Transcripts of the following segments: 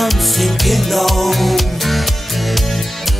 I'm sinking low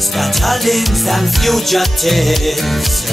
Scatterlings and fugitives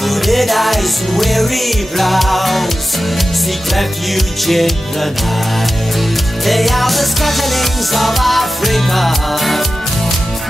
Hooded eyes and weary brows, Seek refuge in the night. They are the scatterlings of Africa.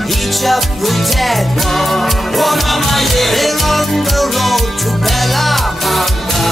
Each uprooted one. One on They're on the road to Phelamanga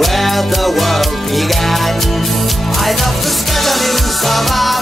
Where the world began. I love the scatterlings of Africa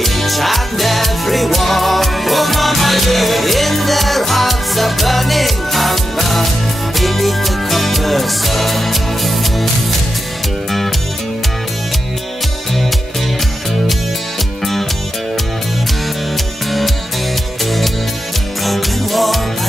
each and every one Oh mama yeah In their hearts a burning hunger Beneath the copper sun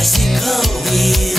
bicycle wheel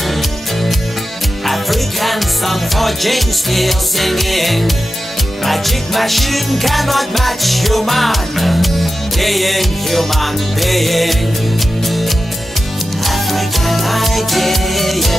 African song forging steel singing machine cannot match human. Being, human being. African ideas.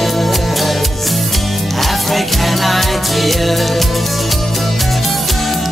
African ideas.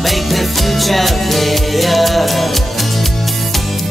Make the future clear.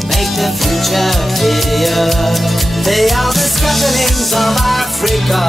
Make the future clear. They are the scatterlings of Africa,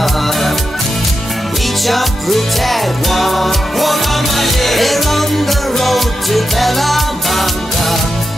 each uprooted one. They're on road to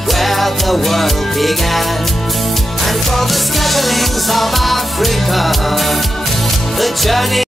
where the world began. And for the scatterlings of Africa, the journey.